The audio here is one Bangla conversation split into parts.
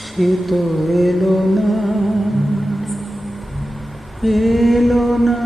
সে তো এলো না এলো না।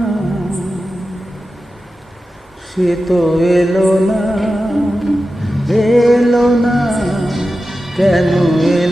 সে তো এলো না এলো না। কেন এলো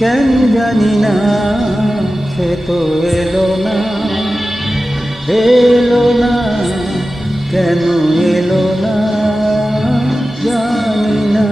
কেন জানি না, সে তো এলো না এলো না, কেন এলো না জানি না।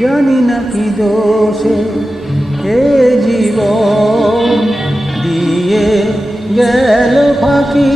জানি না কি দোষে এ জীবন দিয়ে গেল ফাঁকি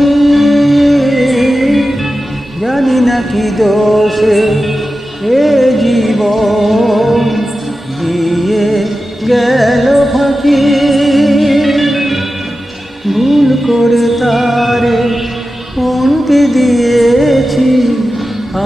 জানি না কি দোষে এ জীবন। দিয়ে গেল ফাঁকি ভুল করে তারে মনটি দিয়েছি,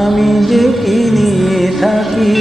আমি যে নিয়ে থাকি।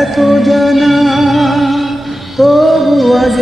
এত জানা তবু আজ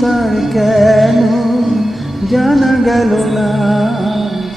তার কেন জানা গেল না?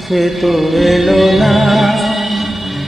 সে তো এলো না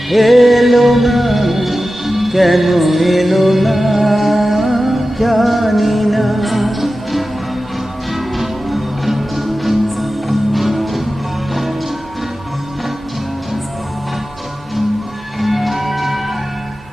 এলো না, কেন এলো না জানি না।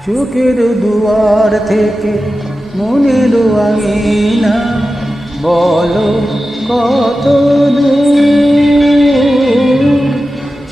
চোখের দুয়ার থেকে মনের আঙিনা, বলো কত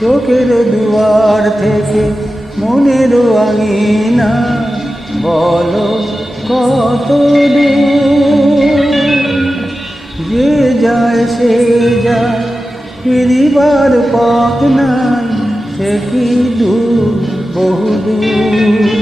চোখের দুয়ার থেকে মনের আঙিনা, বলো কত যে যায় সে যায়, ফিরিবার পথ নাই, সে কি দূর, বহু দূর?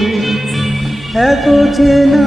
এত চেনা,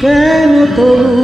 কেন তবু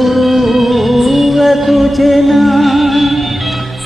এত চেনা?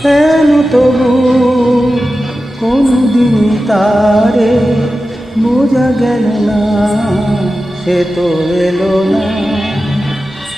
কেন তবু কোনদিন তারে বোঝা গেল না, সে তো এলো না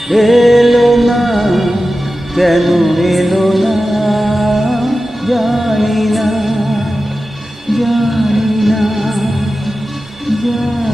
এলো না, কেন এলো না? জানি না জানি না, জানি